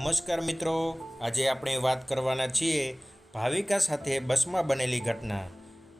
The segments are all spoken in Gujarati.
નમસ્કાર મિત્રો. આજે આપણે વાત કરવાના છીએ ભાવિકા સાથે બસમાં બનેલી ઘટના.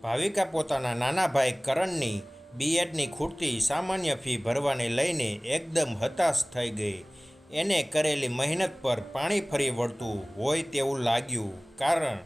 ભાવિકા પોતાના નાના ભાઈ કરણની બીએડની ખૂટતી સામાન્ય ફી ભરવાને લઈને એકદમ હતાશ થઈ ગઈ. એને કરેલી મહેનત પર પાણી ફરી વળતું હોય તેવું લાગ્યું. કારણ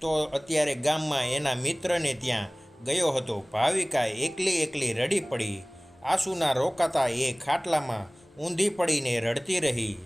તો અત્યારે ગામમાં એના મિત્રને ત્યાં ગયો હતો. ભાવિકા એકલી એકલી રડી પડી. આંસુના રોકાતા એ ખાટલામાં ઊંધી પડીને રડતી રહી.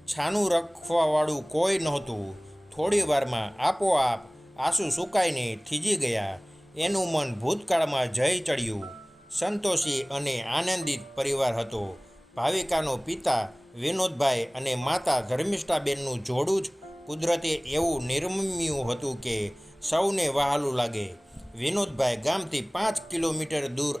છાનું રખવાવાળું કોઈ નહોતું. થોડી વારમાં આપોઆપ આંસુ સુકાઈને થીજી ગયા. એનું મન ભૂતકાળમાં જઈ ચડ્યું. સંતોષી અને આનંદિત પરિવાર હતો. ભાવિકાનો પિતા વિનોદભાઈ અને માતા ધર્મિષ્ઠાબેનનું જોડું જ કુદરતે એવું નિર્મ્યું હતું કે સૌને વહાલું લાગે. વિનોદભાઈ ગામથી પાંચ કિલોમીટર દૂર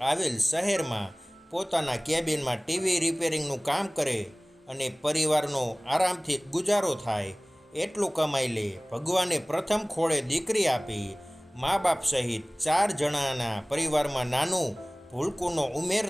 આવેલ શહેરમાં પોતાના કેબિનમાં ટીવી રિપેરિંગનું કામ કરે. અને પરિવારનો આરામથી ગુજારો થાય, એટલું કમાઈ લે. ભગવાને પ્રથમ ખોળે દીકરી આપી. મા બાપ સહિત ચાર જણાના પરિવારમાં નાનું, ભૂલકુનો ઉમેર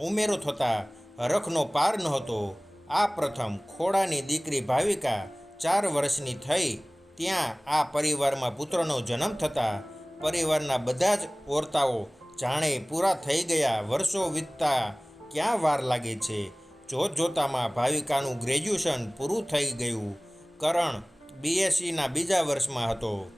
ઉમેરો થતાં હરખનો પાર નહોતો. આ પ્રથમ ખોડાની દીકરી ભાવિકા ચાર વર્ષની થઈ. ત્યાં આ પરિવારમાં પુત્રનો જન્મ થતાં પરિવારના બધા જ ઓરતાઓ જાણે પૂરા થઈ ગયા. વર્ષો વીતતા ક્યાં વાર લાગે છે? જોત જોતામાં ભાવિકાનું ગ્રેજ્યુએશન પૂરું થઈ ગયું. કરણ બીએસસીના બીજા વર્ષમાં હતો.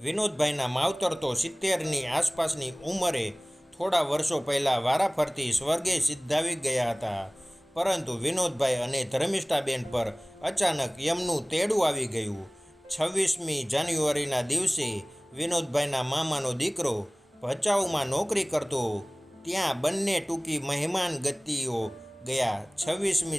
વિનોદભાઈના માવતર તો સિત્તેરની આસપાસની ઉંમરે થોડા વર્ષો પહેલાં વારાફરતી સ્વર્ગે સિદ્ધાવી ગયા હતા. પરંતુ વિનોદભાઈ અને ધર્મિષ્ઠાબેન પર અચાનક યમનું તેડું આવી ગયું. છવ્વીસમી જાન્યુઆરીના દિવસે વિનોદભાઈના મામાનો દીકરો ભચાઉમાં નોકરી કરતો. ત્યાં બંને ટૂંકી મહેમાન ગતિઓ ગયા છવ્વીસમી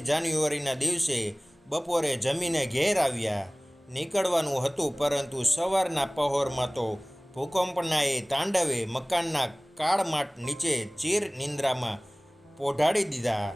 જાન્યુઆરીના દિવસે બપોરે જમીને ઘેર આવ્યા. નીકળવાનું હતું, પરંતુ સવારના પહોરમાં તો ભૂકંપના એ તાંડવે મકાનના કાળમાટ નીચે ચીર નિંદ્રામાં પોઢાડી દીધા.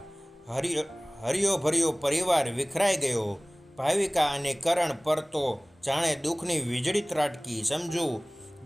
હરિયો હરિયો ભર્યો પરિવાર વિખરાઈ ગયો. ભાવિકા અને કરણ પર તો જાણે દુઃખની વીજળી ત્રાટકી, સમજુ,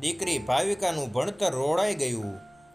દીકરી ભાવિકાનું ભણતર રોડાઈ ગયું.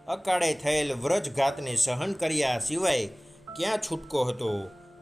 અકાળે થયેલ વ્રજઘાતને સહન કર્યા સિવાય ક્યાં છૂટકો હતો?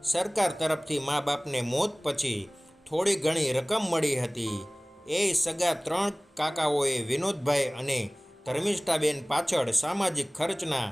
સરકાર તરફથી મા બાપને મોત પછી થોડી ઘણી રકમ મળી હતી. એ સગા ત્રણ કાકાઓએ વિનોદભાઈ અને ધર્મિષ્ઠાબેન પાછળ સામાજિક ખર્ચના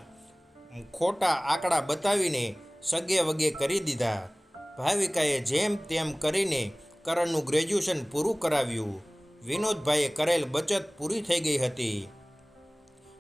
ખોટા આંકડા બતાવીને સગે વગે કરી દીધા. ભાવિકાએ જેમ તેમ કરીને કરણનું ગ્રેજ્યુએશન પૂરું કરાવ્યું. વિનોદભાઈએ કરેલ બચત પૂરી થઈ ગઈ હતી.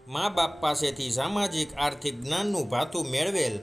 મા બાપ પાસેથી સામાજિક આર્થિક જ્ઞાનનું ભાથું મેળવેલ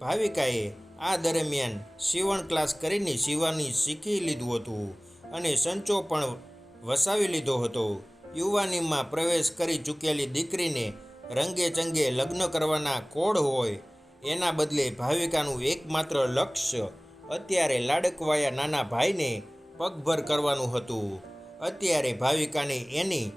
ભાવિકાએ આ દરમિયાન સીવણ ક્લાસ કરીને સીવવાની શીખી લીધું હતું અને સંચો પણ વસાવી લીધો હતો. યુવાનીમાં પ્રવેશ કરી ચૂકેલી દીકરીને રંગે ચંગે લગ્ન કરવાના કોડ હોય, એના બદલે ભાવિકાનું એકમાત્ર લક્ષ્ય અત્યારે લાડકવાયા નાના ભાઈને પગભર કરવાનું હતું. અત્યારે ભાવિકાને એની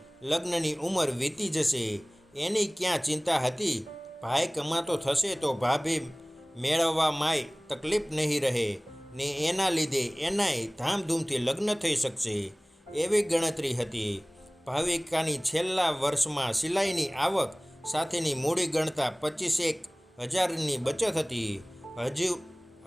લગ્નની ઉંમર વીતી જશે. એની ક્યાં ચિંતા હતી? ભાઈ કમાતો થશે તો ભાભી મેળવવામાંય તકલીફ નહીં રહે, ને એના લીધે એનાય ધામધૂમથી લગ્ન થઈ શકશે એવી ગણતરી હતી. ભાવિકાની છેલ્લા વર્ષમાં સિલાઈની આવક સાથેની મૂડી ગણતા પચીસેક હજારની બચત હતી. હજી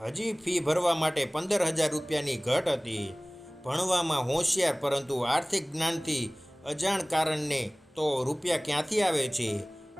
હજી ફી ભરવા માટે પંદર હજાર રૂપિયાની ઘટ હતી. ભણવામાં હોશિયાર પરંતુ આર્થિક જ્ઞાનથી અજાણ કારણને તો રૂપિયા ક્યાંથી આવે છે?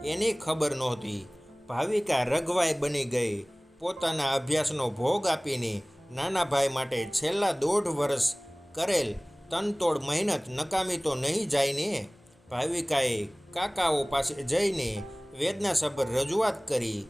એની ખબર નહોતી. ભાવિકા રઘવાય બની ગઈ. પોતાના અભ્યાસનો ભોગ આપીને નાના ભાઈ માટે છેલ્લા દોઢ વર્ષ કરેલ તનતોડ મહેનત નકામી તો નહીં જાય ને ભાવિકાએ કાકાઓ પાસે જઈને વેદનાસભર રજૂઆત કરી,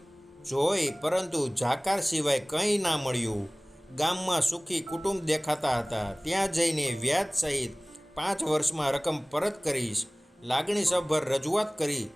જોઈ, પરંતુ જાકાર સિવાય કંઈ ના મળ્યું. ગામમાં સુખી કુટુંબ દેખાતા હતા. ત્યાં જઈને વ્યાજ સહિત પાંચ વર્ષમાં રકમ પરત કરીશ. લાગણીસભર રજૂઆત કરી,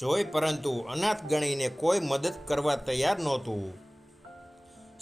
જોઈ, પરંતુ અનાથ ગણીને કોઈ મદદ કરવા તૈયાર નહોતું.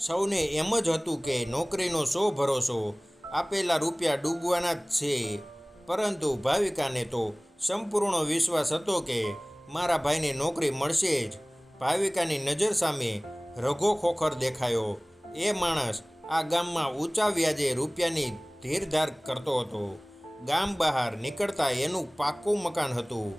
સૌને એમ જ હતું કે નોકરીનો શો ભરોસો આપેલા રૂપિયા ડૂબવાના જ છે. પરંતુ ભાવિકાને તો સંપૂર્ણ વિશ્વાસ હતો કે મારા ભાઈને નોકરી મળશે જ. ભાવિકાની નજર સામે રઘો ખોખર દેખાયો. એ માણસ આ ગામમાં ઊંચા વ્યાજે રૂપિયાની ધીરધાર કરતો હતો. ગામ બહાર નીકળતા એનું પાક્કું મકાન હતું.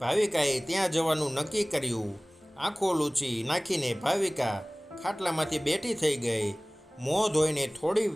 ભાવિકાએ ત્યાં જવાનું નક્કી કર્યું. આંખો લૂછી નાખીને ભાવિકા ખાટલામાંથી બેઠી થઈ ગઈ. મોં ધોઈને થોડી,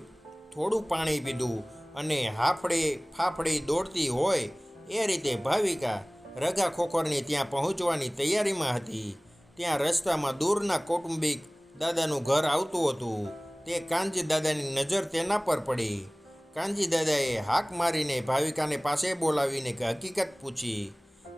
થોડું પાણી પીધું અને હાફડે ફાફડી દોડતી હોય એ રીતે ભાવિકા રગા ખોખરની ત્યાં પહોંચવાની તૈયારીમાં હતી. ત્યાં રસ્તામાં દૂરના કૌટુંબિક દાદાનું ઘર આવતું હતું. તે કાનજી દાદાની નજર તેના પર પડી. કાનજી દાદાએ હાક મારીને ભાવિકાને પાસે બોલાવીને હકીકત પૂછી.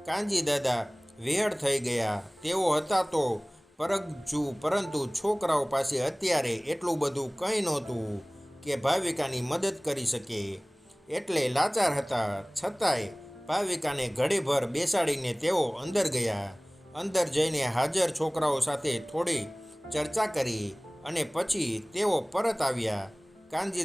કાનજી દાદા વિહળ થઈ ગયા. તેઓ હતા તો પરગજુ પરંતુ છોકરાઓ પાસે અત્યારે એટલું બધું કંઈ નહોતું કે ભાવિકાની મદદ કરી શકે. એટલે લાચાર હતા. છતાંય ભાવિકાને ઘડીભર બેસાડીને તેઓ અંદર ગયા. અંદર જઈને હાજર છોકરાઓ સાથે થોડી ચર્ચા કરી અને પછી તેઓ પરત આવ્યા. કાનજી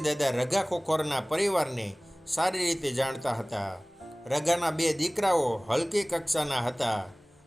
દાદા રઘા ખોખોરના પરિવારને સારી રીતે જાણતા હતા. રઘાના બે દીકરાઓ હલકી કક્ષાના હતા.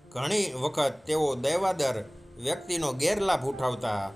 ઘણી વખત તેઓ દૈવાદર વ્યક્તિનો ગેરલાભ ઉઠાવતા.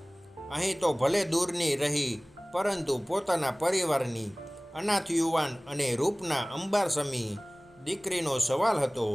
અહીં તો ભલે દૂરની રહી, પરંતુ પોતાના પરિવારની અનાથ યુવાન અને રૂપના અંબારસમી દીકરીનો સવાલ હતો.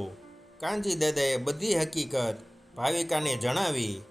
કાંજી દાદાએ બધી હકીકત ભાવિકાને જણાવી.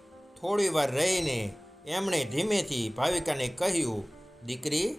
થોડીવાર રહીને એમણે ધીમેથી ભાવિકાને કહ્યું, દીકરી,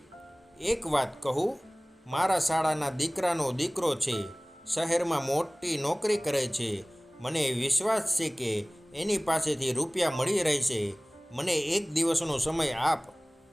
એક વાત કહું. મારા શાળાના દીકરાનો દીકરો છે. શહેરમાં મોટી નોકરી કરે છે. મને વિશ્વાસ છે કે એની પાસેથી રૂપિયા મળી રહેશે. મને એક દિવસનો સમય આપ.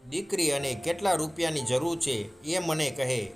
દીકરી અને કેટલા રૂપિયાની જરૂર છે એ મને કહે.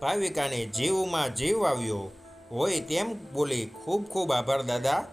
ભાવિકાને જીવમાં જીવ આવ્યો હોય તેમ બોલી, ખૂબ ખૂબ આભાર દાદા.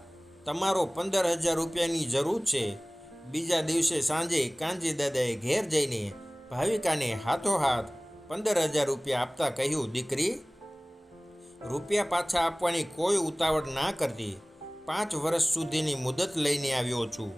તમારો પંદર હજાર રૂપિયાની જરૂર છે. બીજા દિવસે સાંજે કાંજી દાદાએ ઘેર જઈને ભાવિકાને હાથોહાથ પંદર હજાર રૂપિયા આપતા કહ્યું, દીકરી, રૂપિયા પાછા આપવાની કોઈ ઉતાવળ ના કરતી. પાંચ વર્ષ સુધીની મુદત લઈને આવ્યો છું.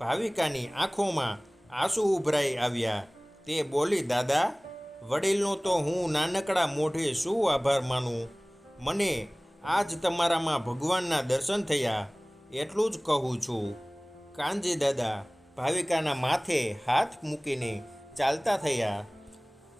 ભાવિકાની આંખોમાં આંસુ ઉભરાઈ આવ્યા. તે બોલી, દાદા, વડીલનો તો હું નાનકડા મોઢે શું આભાર માનું? મને આજ તમારામાં ભગવાનના દર્શન થયા, એટલું જ કહું છું. કાનજી દાદા, ભાવિકાના માથે હાથ મૂકીને ચાલતા થયા.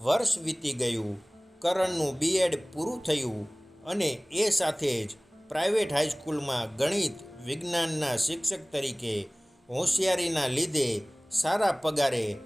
વર્ષ વીતી ગયું. કરણનું બીએડ પૂરું થયું અને એ સાથે જ પ્રાઇવેટ હાઈસ્કૂલમાં ગણિત, વિજ્ઞાનના શિક્ષક તરીકે હોશિયારીના લીધે સારા પગારે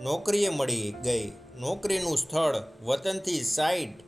નોકરીએ મળી ગઈ. નોકરીનું સ્થળ વતનથી સાઠ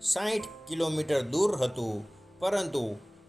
સાઠ કિલોમીટર દૂર હતું, પરંતુ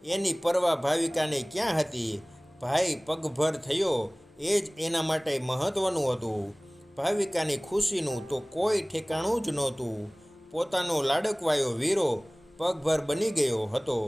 એની પરવા ભાવિકાને ક્યાં હતી? ભાઈ પગભર થયો એ જ એના માટે મહત્ત્વનું હતું. ભાવિકાની ખુશીનું તો કોઈ ઠેકાણું જ નહોતું. પોતાનો લાડકવાયો વીરો પગભર બની ગયો હતો.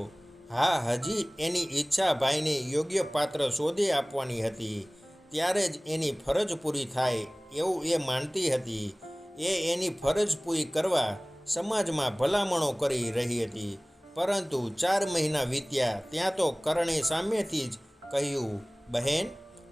હા, હજી એની ઈચ્છા ભાઈને યોગ્ય પાત્ર શોધી આપવાની હતી. ત્યારે જ એની ફરજ પૂરી થાય એવું એ માનતી હતી. એ એની ફરજ પૂરી કરવા સમાજમાં ભલામણો કરી રહી હતી. પરંતુ ચાર મહિના વીત્યા ત્યાં તો કરણે સામેથી જ કહ્યું, બહેન,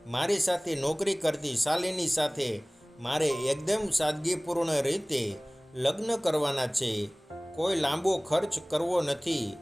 મારી સાથે નોકરી કરતી શાલિની સાથે મારે એકદમ સાદગીપૂર્ણ રીતે લગ્ન કરવાના છે. કોઈ લાંબો ખર્ચ કરવો નથી.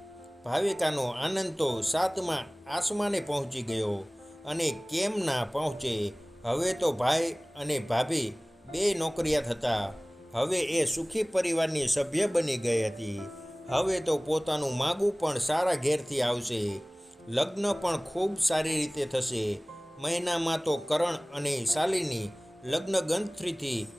ભાવિકાનો આનંદ તો સાતમા આસમાને પહોંચી ગયો અને કેમ ના પહોંચે? હવે તો ભાઈ અને ભાભી બે નોકરિયાત હતા હવે એ સુખી પરિવારની સભ્ય બની ગઈ હતી. હવે તો પોતાનું માગું પણ સારા ઘેરથી આવશે. લગ્ન પણ ખૂબ સારી રીતે થશે. મહિનામાં તો કરણ અને શાલિની લગ્ન ગંથરીથી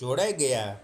જોડાઈ ગયા.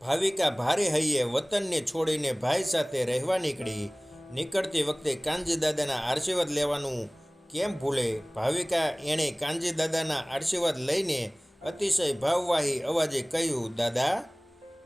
ભાવિકા ભારે હૈયે વતનને છોડીને ભાઈ સાથે રહેવા નીકળી. નીકળતી વખતે કાનજી દાદાના આશીર્વાદ લેવાનું કેમ ભૂલે? ભાવિકા એણે કાનજી દાદાના આશીર્વાદ લઈને અતિશય ભાવવાહી અવાજે કહ્યું, દાદા,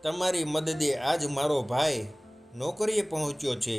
તમારી મદદે આજ મારો ભાઈ નોકરીએ પહોંચ્યો છે.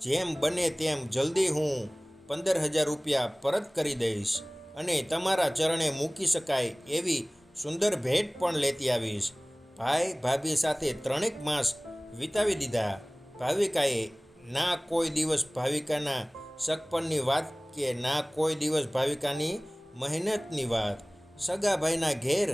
જેમ બને તેમ જલ્દી હું પંદર હજાર રૂપિયા પરત કરી દઈશ અને તમારા ચરણે મૂકી શકાય એવી સુંદર ભેટ પણ લેતી આવીશ. ભાઈ ભાભી સાથે ત્રણેક માસ વિતાવી દીધા. ભાવિકાએ ના કોઈ દિવસ ભાવિકાના સગપણની વાત કે ના કોઈ દિવસ ભાવિકાની મહેનતની વાત. સગા ભાઈના ઘેર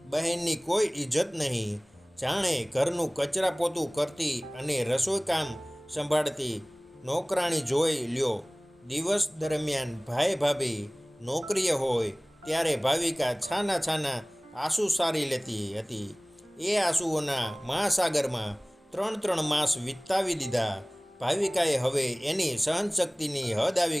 બહેનની કોઈ ઇજ્જત નહીં. જાણે ઘરનું કચરા પોતું કરતી અને રસોઈ કામ સંભાળતી નોકરાણી જોઈ લ્યો. દિવસ દરમિયાન ભાઈ ભાભી નોકરીએ હોય ત્યારે ભાવિકા છાના છાના આંસુ સારી લેતી હતી. એ આંસુઓના મહાસાગરમાં ત્રણ ત્રણ માસ વિતાવી દીધા. ભાવિકાએ હવે એની સહનશક્તિની હદ આવી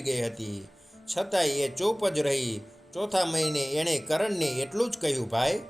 ગઈ હતી. છતાંય એ ચૂપ જ રહી. ચોથા મહિને એણે કરણને એટલું જ કહ્યું, ભાઈ,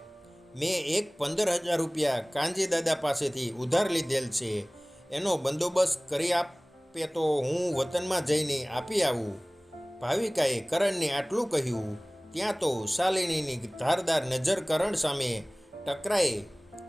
મેં એક પંદર હજાર રૂપિયા કાંજી દાદા પાસેથી ઉધાર લીધેલ છે. એનો બંદોબસ્ત કરી આપે તો હું વતનમાં જઈને આપી આવું. ભાવિકાએ કરણને આટલું કહ્યું. ત્યાં તો શાલિનીની ધારદાર નજર કરણ સામે ટકરાએ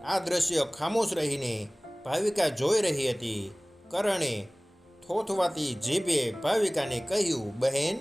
આ દ્રશ્ય ખામોશ રહીને ભાવિકા જોઈ રહી હતી. કરણે થોથવાતી જીભે ભાવિકાને કહ્યું, બહેન,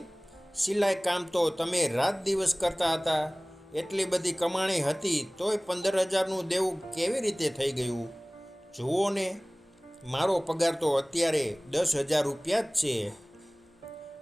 સિલાઈ કામ તો તમે રાત દિવસ કરતા હતા. એટલી બધી કમાણી હતી તોય પંદર હજારનું દેવું કેવી રીતે થઈ ગયું? જુઓ ને, મારો પગાર તો અત્યારે દસ હજાર રૂપિયા જ છે.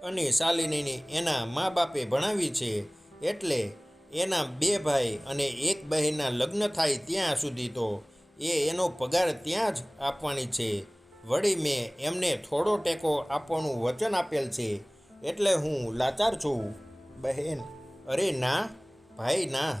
અને શાલિનીને એના મા બાપે ભણાવી છે. એટલે એના બે ભાઈ અને એક બહેનના લગ્ન થાય ત્યાં સુધી તો એ એનો પગાર ત્યાં જ આપવાની છે. વળી મેં એમને થોડો ટેકો આપવાનું વચન આપેલ છે, એટલે હું લાચાર છું. બહેન, અરે ના, ભાઈ ના,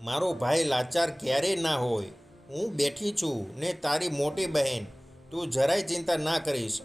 મારો ભાઈ લાચાર ક્યારેય ના હોય? હું બેઠી છું ને તારી મોટી બહેન, તું જરાય ચિંતા ના કરીશ.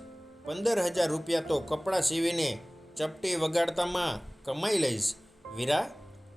પંદર હજાર રૂપિયા તો કપડાં સીવીને ચપટી વગાડતામાં કમાઈ લઈશ. વીરા,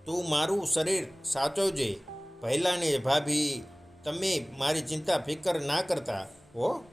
તું મારું શરીર સાચવજે. પહેલાંને ભાભી, તમે મારી ચિંતા ફિકર ના કરતા, હો.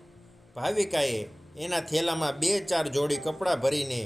ભાવિકાએ એના થેલામાં બે ચાર જોડી કપડાં ભરીને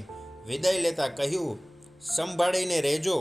વિદાય લેતા કહ્યું, સંભાળીને રહેજો,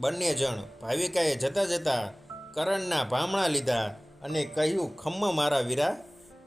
બંને જણ. ભાવિકાએ જતાં જતાં કરણના ભામણા લીધા અને કહ્યું, ખમ્મ મારા વીરા,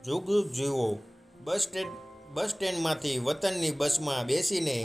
જુગ જીવો બસ સ્ટેન્ડ, બસ સ્ટેન્ડમાંથી વતનની બસમાં બેસીને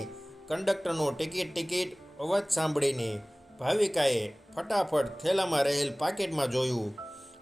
કંડક્ટરનો ટિકિટ ટિકિટ, અવાજ સાંભળીને ભાવિકાએ ફટાફટ થેલામાં રહેલ પાકેટમાં જોયું,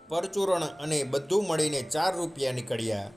પરચુરણ અને બધું મળીને ચાર રૂપિયા નીકળ્યા.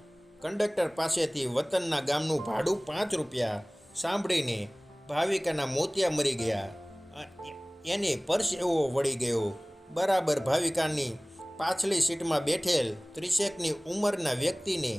કંડક્ટર પાસેથી વતનના ગામનું ભાડું પાંચ રૂપિયા સાંભળીને ભાવિકાના મોતિયા મરી ગયા. એને પર્સ એવો વળી ગયો. બરાબર ભાવિકાની પાછલી સીટમાં બેઠેલ ત્રીસેકની ઉંમરના વ્યક્તિને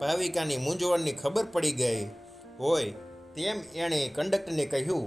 ભાવિકાની મૂંઝવણની ખબર પડી ગઈ. હોય તેમ એણે કંડક્ટરને કહ્યું,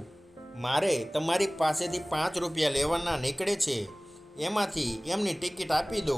મારે તમારી પાસેથી પાંચ રૂપિયા લેવાના નીકળે છે. એમાંથી એમની ટિકિટ આપી દો.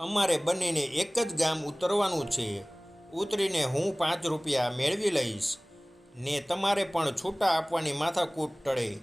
અમારે બંનેને એક જ ગામ ઉતરવાનું છે. ઉતરીને હું પાંચ રૂપિયા મેળવી લઈશ. ને તમારે પણ છૂટા આપવાની માથાકૂટ ટળે.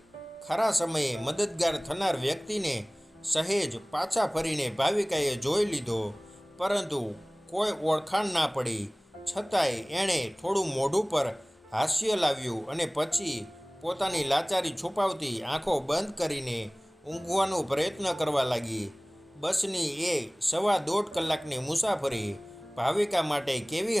ખરા સમયે મદદગાર થનાર વ્યક્તિને સહેજ પાછા ફરીને ભાવિકાએ જોઈ લીધો. પરંતુ કોઈ ઓળખાણ ના પડી. છતાંય એણે થોડું મોઢું પર હાસ્ય લાવ્યું અને પછી પોતાની લાચારી છુપાવતી આંખો બંધ કરીને ઊંઘવાનો પ્રયત્ન કરવા લાગી. બસની એ સવા દોઢ કલાકની મુસાફરી ભાવિકા માટે કેવી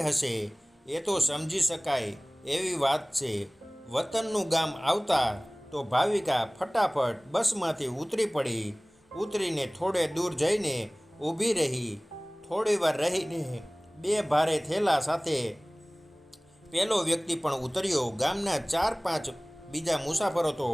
હશે એ તો સમજી શકાય એવી વાત છે. વતનનું ગામ આવતા તો ભાવિકા ફટાફટ બસમાંથી ઉતરી પડી. ઉતરીને થોડે દૂર જઈને ઊભી રહી. થોડી વાર રહીને બે ભારે થેલા સાથે પેલો વ્યક્તિ પણ ઉતર્યો. ગામના ચાર પાંચ બીજા મુસાફરો તો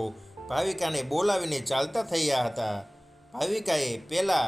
ભાવિકાને બોલાવીને ચાલતા થયા હતા. ભાવિકાએ પહેલાં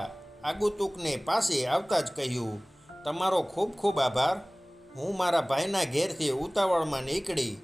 આગુતુકને પાસે આવતા જ કહ્યું, તમારો ખૂબ ખૂબ આભાર. હું મારા ભાઈના ઘેરથી ઉતાવળમાં નીકળી.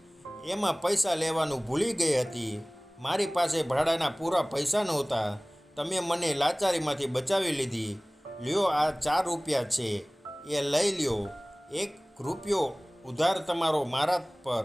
એમાં પૈસા લેવાનું ભૂલી ગઈ હતી. મારી પાસે ભાડાના પૂરા પૈસા નહોતા. તમે મને લાચારીમાંથી બચાવી લીધી. લ્યો, આ ચાર રૂપિયા છે. એ લઈ લ્યો. એક રૂપિયો ઉધાર તમારો મારા પર.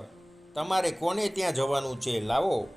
તમારે કોને ત્યાં જવાનું છે? લાવો.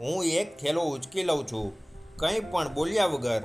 હું એક થેલો ઉચકી લઉં છું. કંઈ પણ બોલ્યા વગર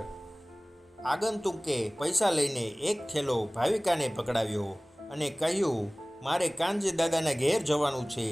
આગંતુકે પૈસા લઈને એક થેલો ભાવિકાને પકડાવ્યો અને કહ્યું, મારે કાનજી દાદાના ઘેર જવાનું છે.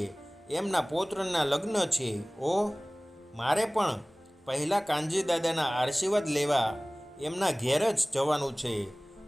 એમના પોત્રના લગ્ન છે. ઓહ મારે પણ પહેલાં કાનજી દાદાના આશીર્વાદ લેવા એમના ઘેર જ જવાનું છે.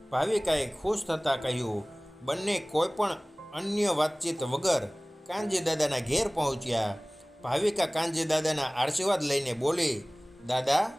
ભાવિકાએ ખુશ થતાં કહ્યું, બંને કોઈ પણ અન્ય વાતચીત વગર કાનજી દાદાના ઘેર પહોંચ્યા. ભાવિકા કાનજી દાદાના આશીર્વાદ લઈને બોલી દાદા,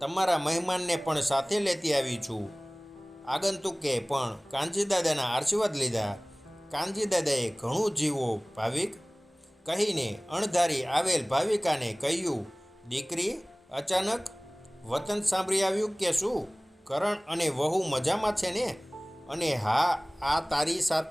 તમારા મહેમાનને પણ સાથે લેતી આવી છું. આગંતુકે પણ કાનજી દાદાના આશીર્વાદ લીધા. કાનજી દાદાએ ઘણું જીવો, ભાવિક. કહીને અણધારી આવેલ ભાવિકાને કહ્યું, દીકરી, અચાનક વતન સાંભળી આવ્યું કે શું? કરણ અને વહુ મજામાં છે ને? અને હા, આ તારી સાથ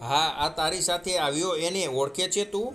હા, આ તારી સાથે આવ્યો એને ઓળખે છે તું?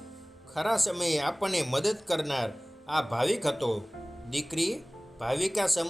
ખરા સમયે આપણને મદદ કરનાર આ ભાવિક હતો. દીકરી ભાવિકા સમ,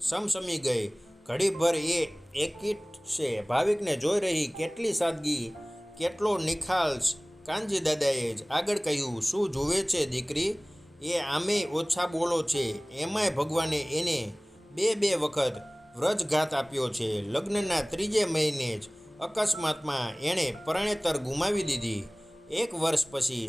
સમસમી ગઈ. ઘડીભર એ એકીટ છે ભાવિકને જોઈ રહી કેટલી સાદગી, કેટલો નિખાલસ. કાનજી દાદાએ જ આગળ કહ્યું, શું જુએ છે દીકરી? એ આમે ઓછા બોલો છે. એમાંય ભગવાને એને બે બે વખત વ્રજઘાત આપ્યો છે. લગ્નના ત્રીજે મહિને જ અકસ્માતમાં એણે પરણેતર ગુમાવી દીધી. એક વર્ષ પછી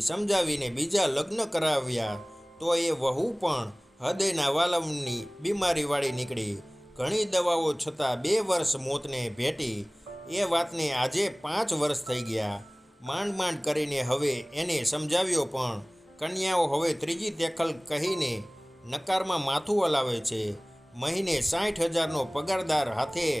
સમજાવીને બીજા લગ્ન કરાવ્યા. તો એ વહુ પણ હૃદયના વાલમની બીમારીવાળી નીકળી. ઘણી દવાઓ છતાં બે વર્ષ મોતને ભેટી. એ વાતને આજે પાંચ વર્ષ થઈ ગયા. માંડ માંડ કરીને હવે એને સમજાવ્યો પણ કન્યાઓ હવે ત્રીજી તેખલ કહીને નકારમાં માથું હલાવે છે. મહિને સાઠ હજારનો પગારદાર હાથે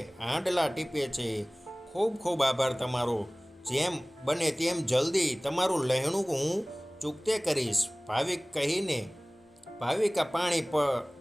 હાંડલા ટીપે છે. ખૂબ ખૂબ આભાર તમારો. જેમ બને તેમ જલ્દી તમારું લહેણું હું ચૂકતે કરીશ. ભાવિક કહીને, ભાવિકા પાણી પર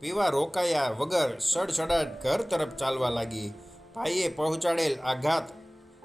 પીવા રોકાયા વગર સડસડાટ ઘર તરફ ચાલવા લાગી. ભાઈએ પહોંચાડેલ આઘાત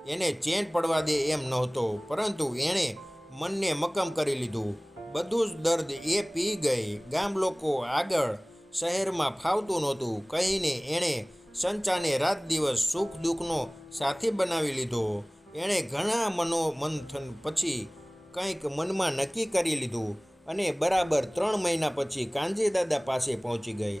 એને ચેન પડવા દે એમ નહોતો, પરંતુ એણે મનને મક્કમ કરી લીધું. બધું જ દર્દ એ પી ગઈ. ગામ લોકો આગળ શહેરમાં ફાવતું નહોતું. કહીને એણે સંચાને રાત દિવસ સુખ દુઃખનો સાથી બનાવી લીધો. એણે ઘણા મનોમંથન પછી કંઈક મનમાં નક્કી કરી લીધું અને બરાબર ત્રણ મહિના પછી કાંજી દાદા પાસે પહોંચી ગઈ.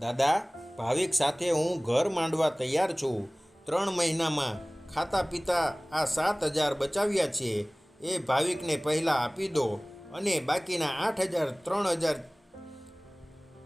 દાદા, ભાવિક સાથે હું ઘર માંડવા તૈયાર છું. ત્રણ મહિનામાં ખાતા પીતા આ સાત હજાર બચાવ્યા છે. એ ભાવિકને પહેલાં આપી દો અને બાકીના આઠ હજાર, ત્રણ હજાર,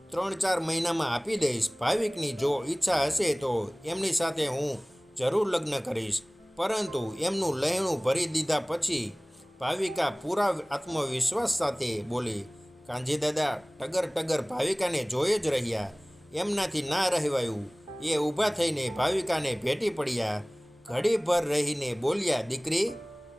ત્રણ ચાર મહિનામાં આપી દઈશ. ભાવિકની જો ઈચ્છા હશે તો એમની સાથે હું જરૂર લગ્ન કરીશ. પરંતુ એમનું લહેણું ભરી દીધા પછી ભાવિકા પૂરા આત્મવિશ્વાસ સાથે બોલી, કાંજી દાદા, ટગર ટગર ભાવિકાને જોઈ જ રહ્યા. એમનાથી ના રહેવાયું. એ ઊભા થઈને ભાવિકાને ભેટી પડ્યા. ઘડીભર રહીને બોલ્યા, દીકરી,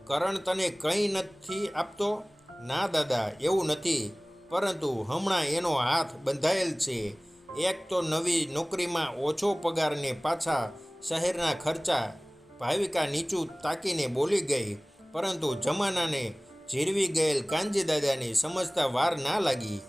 કરણ તને કંઈ નથી આપતો? ના દાદા, એવું નથી. પરંતુ હમણાં એનો હાથ બંધાયેલ છે. એક તો નવી નોકરીમાં ઓછો પગારને પાછા શહેરના ખર્ચા. ભાવિકા નીચું તાકીને બોલી ગઈ પરંતુ જમાનાને જીરવી ગયેલ કાનજી દાદાને સમજતા વાર ના લાગી.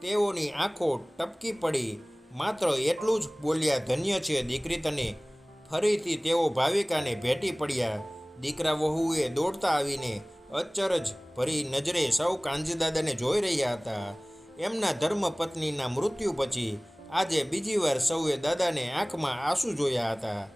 તેઓની આંખો ટપકી પડી. માત્ર એટલું જ બોલ્યા, ધન્ય છે દીકરી તને. ફરીથી તેઓ ભાવિકાને ભેટી પડ્યા. દીકરા વહુએ દોડતા આવીને અચરજ ભરી નજરે સૌ કાનજીદાદાને જોઈ રહ્યા હતા. એમના ધર્મપત્નીના મૃત્યુ પછી આજે બીજી વાર સૌએ દાદાને આંખમાં આંસુ જોયા હતા.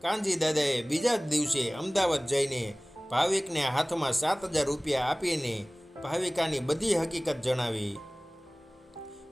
કાનજી દાદાએ બીજા જ દિવસે અમદાવાદ જઈને ભાવિકને હાથમાં સાત હજાર રૂપિયા આપીને ભાવિકાની બધી હકીકત જણાવી.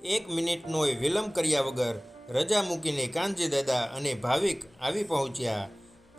એક મિનિટનો વિલંબ કર્યા વગર રજા મૂકીને કાનજી દાદા અને ભાવિક આવી પહોંચ્યા.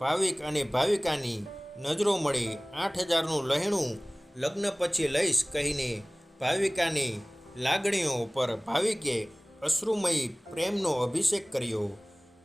ભાવિક અને ભાવિકાની નજરો મળી આઠ હજારનું લહેણું લગ્ન પછી લઈશ કહીને ભાવિકાની લાગણીઓ પર ભાવિકે અશ્રુમયી પ્રેમનો અભિષેક કર્યો.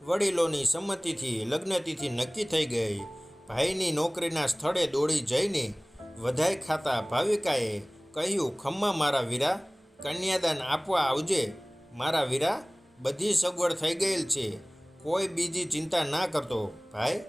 વડીલોની સંમતિથી લગ્નતિથિ નક્કી થઈ ગઈ. ભાઈની નોકરીના સ્થળે દોડી જઈને વધાઈ ખાતા ભાવિકાએ કહ્યું, ખમ્મા મારા વીરા, કન્યાદાન આપવા આવજે. મારા વીરા, બધી સગવડ થઈ ગયેલ છે. કોઈ બીજી ચિંતા ના કરતો. ભાઈ,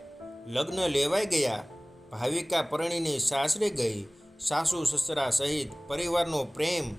લગ્ન લેવાઈ ગયા. ભાવિકા પરણીની સાસરે ગઈ. સાસુ સસરા સહિત પરિવારનો પ્રેમ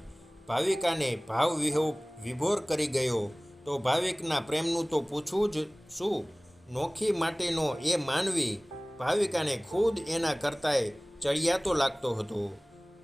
ભાવિકાને ભાવ વિહો વિભોર કરી ગયો. તો ભાવિકના પ્રેમનું તો પૂછવું જ શું? નોખી માટેનો એ માનવી ભાવિકાને ખુદ એના કરતાંય ચડિયાતો લાગતો હતો.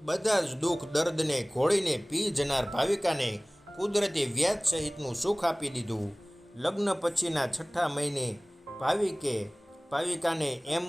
બધા જ દુઃખ દર્દને ઘોળીને પી જનાર ભાવિકાને કુદરતી વ્યાજ સહિતનું સુખ આપી દીધું. લગ્ન પછીના છઠ્ઠા મહિને ભાવિકે ભાવિકાને એમ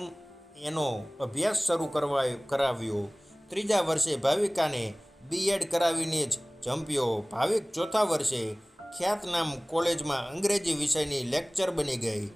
એનો અભ્યાસ શરૂ કરવા કરાવ્યો. ત્રીજા વર્ષે ભાવિકાને બીએડ કરાવીને જ જંપ્યો ભાવિક ચોથા વર્ષે ખ્યાતનામ કોલેજમાં અંગ્રેજી વિષયની લેક્ચર બની ગઈ.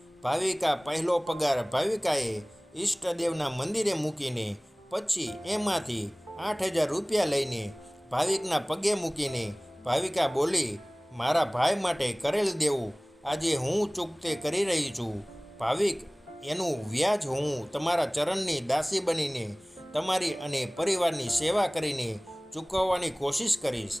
ભાવિકા પહેલો પગાર ભાવિકાએ ઈષ્ટદેવના મંદિરે મૂકીને પછી એમાંથી આઠ હજાર રૂપિયા લઈને ભાવિકના પગે મૂકીને ભાવિકા બોલી, મારા ભાઈ માટે કરેલ દેવું આજે હું ચૂકતે કરી રહી છું. ભાવિક, એનું વ્યાજ હું તમારા ચરણની દાસી બનીને તમારી અને પરિવારની સેવા કરીને ચૂકવવાની કોશિશ કરીશ.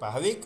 ભાવિક,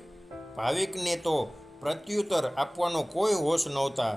ભાવિકને તો પ્રત્યુત્તર આપવાનો કોઈ હોશ નહોતા.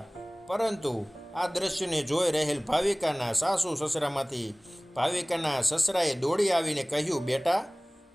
પરંતુ આ દ્રશ્યને જોઈ રહેલ ભાવિકાના સાસુ સસરામાંથી ભાવિકાના સસરાએ દોડી આવીને કહ્યું, બેટા,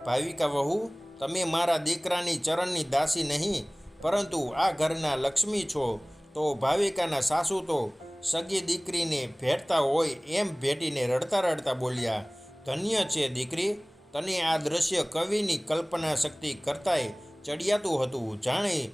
ભાવિકા વહુ, તમે મારા દીકરાની ચરણની દાસી નહીં, પરંતુ આ ઘરના લક્ષ્મી છો. તો ભાવિકાના સાસુ તો સગી દીકરીને ભેટતા હોય એમ ભેટીને રડતા રડતા બોલ્યા, ધન્ય છે દીકરી, તને આ દ્રશ્ય કવિની કલ્પના શક્તિ કરતાંય ચડિયાતું હતું. જાણે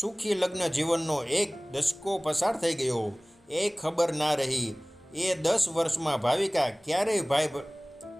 સુખી લગ્ન જીવનનો એક દશકો પસાર થઈ ગયો. એ ખબર ના રહી. એ દસ વર્ષમાં ભાવિકા ક્યારેય ભાઈ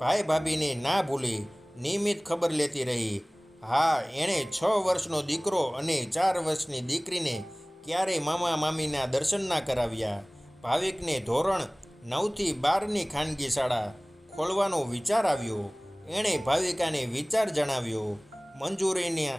ભાઈ ભાભીને ના ભૂલી નિયમિત ખબર લેતી રહી. હા, એણે છ વર્ષનો દીકરો અને ચાર વર્ષની દીકરીને ક્યારેય મામા મામીના દર્શન ના કરાવ્યા. ભાવિકને ધોરણ નવથી બારની ખાનગી શાળા ખોલવાનો વિચાર આવ્યો. એણે ભાવિકાને વિચાર જણાવ્યો, મંજૂરીના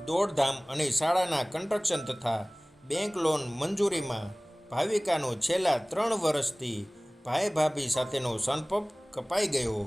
દોડધામ અને શાળાના કન્સ્ટ્રક્શન તથા બેંક લોન મંજૂરીમાં ભાવિકાનો છેલ્લા ત્રણ વર્ષથી ભાઈ ભાભી સાથેનો સંપર્ક કપાઈ ગયો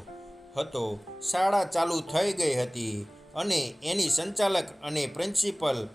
હતો. શાળા ચાલુ થઈ ગઈ હતી અને એની સંચાલક અને પ્રિન્સિપલ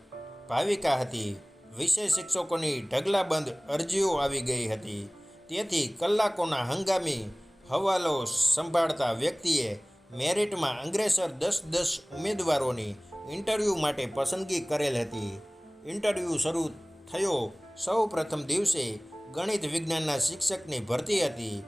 ભાવિકા હતી. વિષય શિક્ષકોની ઢગલાબંધ અરજીઓ આવી ગઈ હતી. તેથી કલાકોના હંગામી હવાલો સંભાળતા વ્યક્તિએ મેરિટમાં અંગ્રેસર દસ દસ ઉમેદવારોની ઇન્ટરવ્યૂ માટે પસંદગી કરેલ હતી. ઇન્ટરવ્યૂ શરૂ થયો સૌ પ્રથમ દિવસે ગણિત વિજ્ઞાનના શિક્ષકની ભરતી હતી.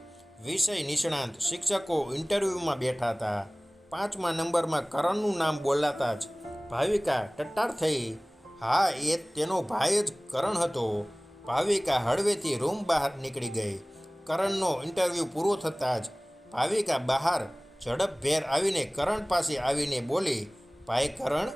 વિષય નિષ્ણાંત શિક્ષકો ઇન્ટરવ્યૂમાં બેઠા હતા. પાંચમા નંબરમાં કરણનું નામ બોલાતા જ ભાવિકા ટટ્ટાર થઈ. હા, એ તેનો ભાઈ જ કરણ હતો. ભાવિકા હળવેથી રૂમ બહાર નીકળી ગઈ. કરણનો ઇન્ટરવ્યૂ પૂરો થતાં જ ભાવિકા બહાર ઝડપભેર આવીને કરણ પાસે આવીને બોલી ભાઈ કરણ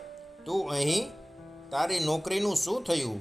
તું અહીં તારી નોકરીનું શું થયું?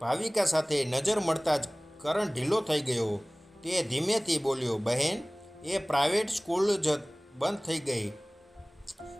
ભાવિકા સાથે નજર મળતા જ કરણ ઢીલો થઈ ગયો. તે ધીમેથી બોલ્યો, બહેન, એ પ્રાઇવેટ સ્કૂલ જ બંધ થઈ ગઈ.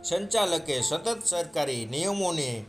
સંચાલકે સતત સરકારી નિયમોને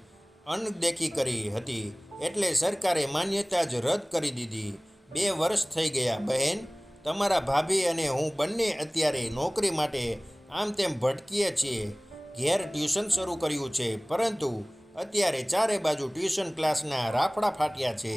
અનદેખી કરી હતી, એટલે સરકારે માન્યતા જ રદ કરી દીધી. બે વર્ષ થઈ ગયા, બહેન, તમારા ભાભી અને હું બંને અત્યારે નોકરી માટે આમ તેમ ભટકીએ છીએ. ઘેર ટ્યુશન શરૂ કર્યું છે, પરંતુ અત્યારે ચારે બાજુ ટ્યુશન ક્લાસના રાફડા ફાટ્યા છે,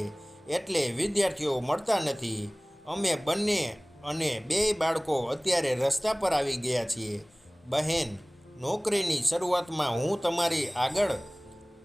એટલે વિદ્યાર્થીઓ મળતા નથી. અમે બંને અને બે બાળકો અત્યારે રસ્તા પર આવી ગયા છીએ. બહેન, નોકરીની શરૂઆતમાં હું તમારી આગળ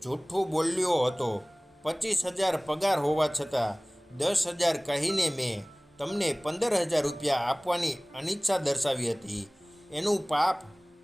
જૂઠું બોલ્યો હતો. પચીસ હજાર પગાર હોવા છતાં દસ હજાર કહીને મેં તમને પંદર હજાર રૂપિયા આપવાની અનિચ્છા દર્શાવી હતી. એનું પાપ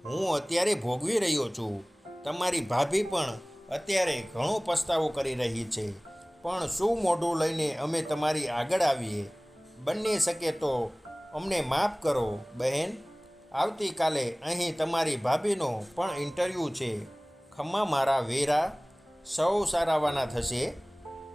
હું અત્યારે ભોગવી રહ્યો છું. તમારી ભાભી પણ અત્યારે ઘણો પસ્તાવો કરી રહી છે. પણ શું મોઢું લઈને અમે તમારી આગળ આવીએ? બંને શકે તો અમને માફ કરો, બહેન. આવતીકાલે અહીં તમારી ભાભીનો પણ ઇન્ટરવ્યૂ છે. ખમ્મા મારા વેરા, સૌ સારાવાના થશે.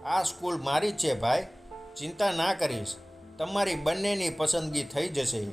આ સ્કૂલ મારી જ છે ભાઈ. ચિંતા ના કરીશ. તમારી બંનેની પસંદગી થઈ જશે.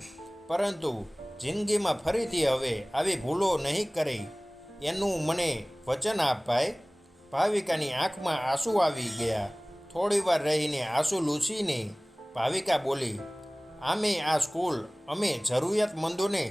પરંતુ જિંદગીમાં ફરીથી હવે આવી ભૂલો નહીં કરી. એનું મને વચન આપ ભાવિકાની આંખમાં આંસુ આવી ગયા. થોડીવાર રહીને આંસુ લૂછીને ભાવિકા બોલી, આમે આ સ્કૂલ અમે જરૂરિયાતમંદોને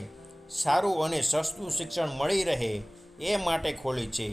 સારું અને સસ્તું શિક્ષણ મળી રહે એ માટે ખોલી છે.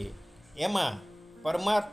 એમાં પરમાર્થ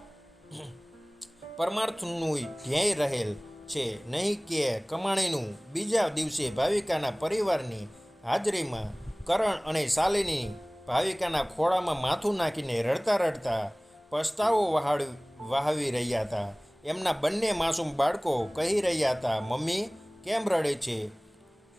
પરમાર્થનું ધ્યેય રહેલ છે. નહીં કે કમાણીનું બીજા દિવસે ભાવિકાના પરિવારની હાજરીમાં કરણ અને શાલિની ભાવિકાના ખોળામાં માથું નાખીને રડતા રડતા પસ્તાવો વહાડ વહાવી રહ્યા હતા. એમના બંને માસૂમ બાળકો કહી રહ્યા હતા, મમ્મી, કેમ રડે છે?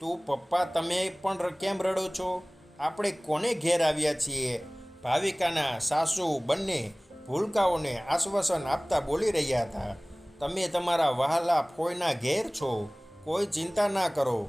તું પપ્પા, તમે પણ કેમ રડો છો? આપણે કોને ઘેર આવ્યા છીએ? ભાવિકાના સાસુ બંને ભૂલકાઓને આશ્વાસન આપતા બોલી રહ્યા હતા, તમે તમારા વહાલા ફોયના ઘેર છો. કોઈ ચિંતા ના કરો.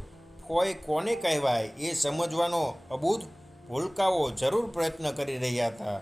ફોય કોને કહેવાય એ સમજવાનો અબૂધ ભૂલકાઓ જરૂર પ્રયત્ન કરી રહ્યા હતા.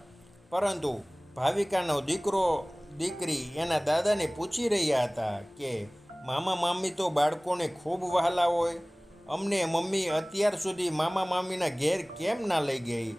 પરંતુ ભાવિકાનો દીકરો, દીકરી એના દાદાને પૂછી રહ્યા હતા કે, મામા મામી તો બાળકોને ખૂબ વહાલા હોય. અમને મમ્મી અત્યાર સુધી મામા મામીના ઘેર કેમ ના લઈ ગઈ?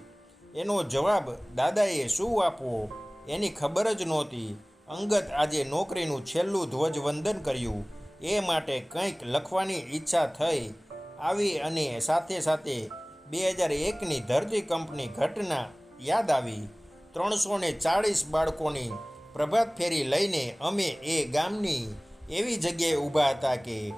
એનો જવાબ દાદાએ શું આપવો? એની ખબર જ નહોતી. અંગત આજે નોકરીનું છેલ્લું ધ્વજવંદન કર્યું. એ માટે કંઈક લખવાની ઈચ્છા થઈ. આવી અને સાથે સાથે બે હજાર એકની ધરતી કંપની ઘટના યાદ આવી. ત્રણસો ને ચાળીસ બાળકોની પ્રભાત ફેરી લઈને અમે એ ગામની એવી જગ્યાએ ઊભા હતા કે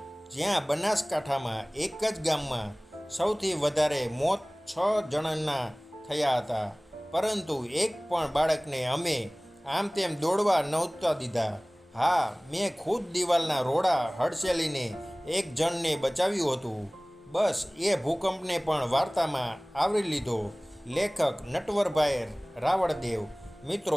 જ્યાં બનાસકાંઠામાં એક જ ગામમાં સૌથી વધારે મોત છ જણના થયા હતા. પરંતુ એક પણ બાળકને અમે આમ તેમ દોડવા નહોતા દીધા. હા, મેં ખુદ દિવાલના રોડા હડસેલીને એક જણને બચાવ્યું હતું. બસ એ ભૂકંપને પણ વાર્તામાં આવરી લીધો. લેખક નટવરભાઈ રાવળદેવ. મિત્રો,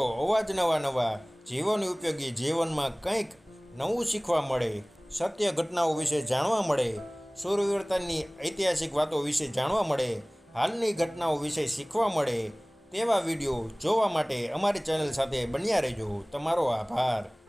અવાજ નવા નવા જીવન ઉપયોગી જીવનમાં કંઈક નવું શીખવા મળે, સત્ય ઘટનાઓ વિશે જાણવા મળે સૂર્યવર્તનની ઐતિહાસિક વાતો વિશે જાણવા મળે, હાલની ઘટનાઓ વિશે શીખવા મળે, તેવા વીડિયો જોવા માટે અમારી ચેનલ સાથે બન્યા રહેજો. તમારો આભાર.